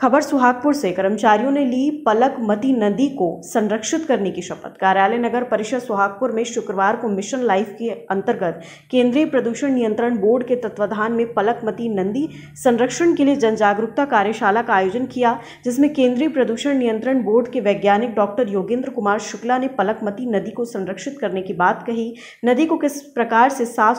खबर सुहागपुर से, कर्मचारियों ने ली पलकमती नदी को संरक्षित करने की शपथ। कार्यालय नगर परिषद सुहागपुर में शुक्रवार को मिशन लाइफ के अंतर्गत केंद्रीय प्रदूषण नियंत्रण बोर्ड के तत्वाधान में पलकमती नदी संरक्षण के लिए जन जागरूकता कार्यशाला का आयोजन किया, जिसमें केंद्रीय प्रदूषण नियंत्रण बोर्ड के वैज्ञानिक डॉक्टर योगेंद्र कुमार शुक्ला ने पलकमती नदी को संरक्षित करने की बात कही। नदी को किस प्रकार से साफ़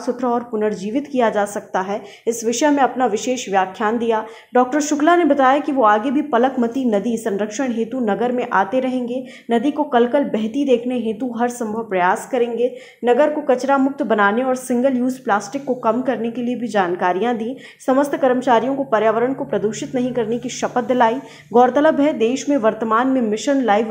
सुथरा और पुनर्जीवित किया जा सकता है, इस विषय में अपना विशेष व्याख्यान दिया। डॉक्टर शुक्ला ने बताया कि वो आगे भी पलकमती नदी संरक्षण हेतु नगर में आते रहेंगे। नदी को कल कल बहती देखने हेतु हर संभव प्रयास करेंगे। नगर को कचरा मुक्त बनाने और सिंगल यूज़ प्लास्टिक को कम करने के लिए भी जानकारियाँ दी। समस्त कर्मचारियों को पर्यावरण को प्रदूषित नहीं करने की शपथ दिलाई। गौरतलब है, देश में वर्तमान में मिशन लाइव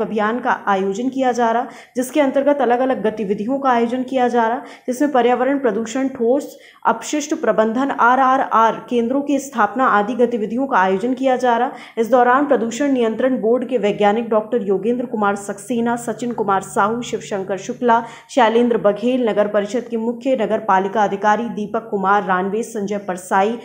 अभियान का आयोजन किया जा रहा, जिसके अंतर्गत अलग अलग गतिविधियों का आयोजन किया जा रहा, जिसमें पर्यावरण प्रदूषण ठोस, अपशिष्ट प्रबंधन, आर आर आर केंद्रों की स्थापना आदि गतिविधियों का आयोजन किया जा रहा। इस दौरान प्रदूषण नियंत्रण बोर्ड के वैज्ञानिक डॉक्टर योगेंद्र कुमार सक्सेना, सचिन कुमार साहू, शिवशंकर शुक्ला, शैलेंद्र बघेल, नगर परिषद के मुख्य नगर पालिका अधिकारी दीपक कुमार, रानवे संजय परसाई,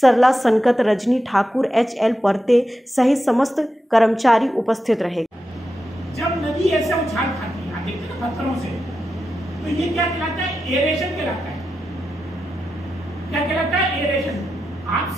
सरला संकत, रजनी ठाकुर, एच एल परते सहित समस्त कर्मचारी उपस्थित रहे। जब नदी ऐसे उछाल खाती है देखते पत्थरों से तो ये क्या कहलाता है? एरेशन कहलाता है। क्या कहलाता है? Aeration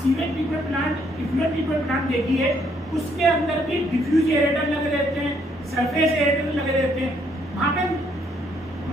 sewage treatment plant effluent treatment plant देखिए उसके अंदर भी डिफ्यूज एरेटर लगे रहते हैं सरफेस एरेटर लगे रहते हैं। वहाँ पे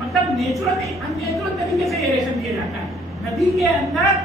मतलब नेचुरल अननेचुरल तरीके से एरेशन किया जाता है। नदी के अंदर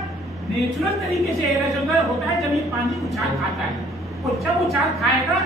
नेचुरल तरीके से एरेशन होता है जब ये पानी उछाल खाता है। और जब उछाल खाएगा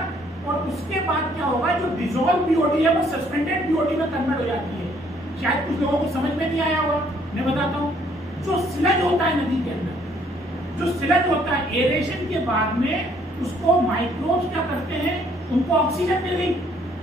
और उसके बाद क्या होगा, जो डिजोल्व बीओडी है, वो सस्पेंडेड बीओडी में कन्वर्ट हो जाती है। शायद कुछ लोगों को समझ में नहीं आया होगा, मैं बताता हूँ। जो स्लज होता है नदी के अंदर जो सिलज होता है एरेशन के बाद में उसको माइक्रोब्स क्या करते हैं? उनको ऑक्सीजन मिल गई।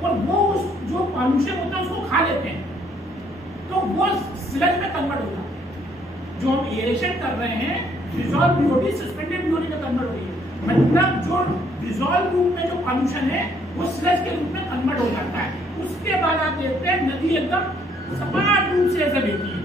और वो उस जो पॉल्यूशन होता है, उसको खा लेते हैं। तो वो सिलज में कन्वर्ट हो जाते हैं। जो हम एरेशन कर रहे हैं डिजॉल्व सस्पेंडेड में कन्वर्ट हो है। मतलब जो डिजॉल्व रूप में जो पॉल्यूशन है, वो के रूप में कन्वर्ट हो जाता है। उसके बाद आप देखते हैं, नदी एकदम सपाट रूप से ऐसे बहती है।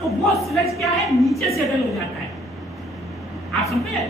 तो वो सिलज क्या है? नीचे सेटल हो जाता है। आप समझे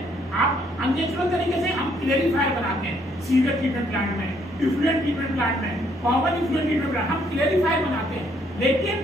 आप अननेचुरल तरीके से हम क्लेरिफायर बनाते हैं। सीवर ट्रीटमेंट प्लांट में इफ्लुएंट ट्रीटमेंट प्लांट में कॉमन इफ्लुएंट ट्रीटमेंट प्लांट हम क्लेरिफायर बनाते हैं। लेकिन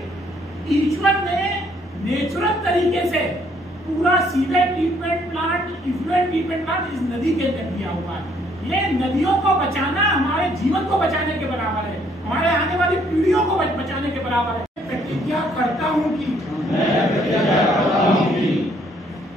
ईश्वर ने नेचुरल तरीके से पूरा sewage treatment plant effluent treatment plant इस नदी के अंदर दिया हुआ है। ये नदियों को बचाना हमारे जीवन को बचाने के बराबर है। हमारे आने वाली पीढ़ियों को बचाने के बराबर है। प्रतिज्ञा करता हूँ कि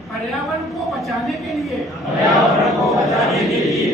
पर्यावरण को बचाने के लिए पर्यावरण को बचाने के लिए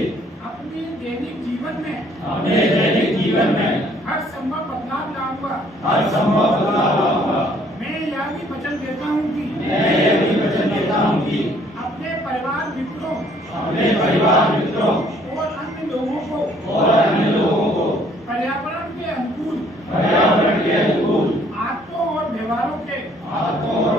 अपने दैनिक जीवन में। अपने दैनिक जीवन में। हर संभव बदलाव लाऊँगा। हर संभव बदलाव लाऊँगा मैं यह भी वचन देता हूँ कि मैं ये भी वचन देता हूँ कि अपने परिवार मित्रों अपने परिवार मित्रों और अन्य लोगों को और अन्य लोगों को पर्यावरण के अनुकूल पर्यावरण के अनुकूल आदतों और व्यवहारों के आदतों और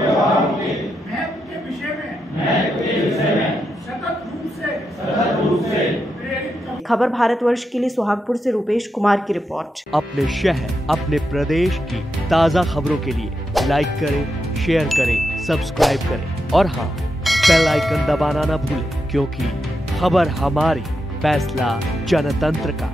व्यवहारों के महत्व के विषय में महत्व के विषय में सतत रूप से सतत रूप से प्रेरित करूँ। खबर भारतवर्ष के लिए सुहागपुर से रूपेश कुमार की रिपोर्ट। अपने शहर, अपने प्रदेश की ताज़ा खबरों के लिए लाइक करें शेयर करें सब्सक्राइब करें। और हाँ बेल आइकन दबाना ना भूलें, क्योंकि खबर हमारी फैसला जनतंत्र का।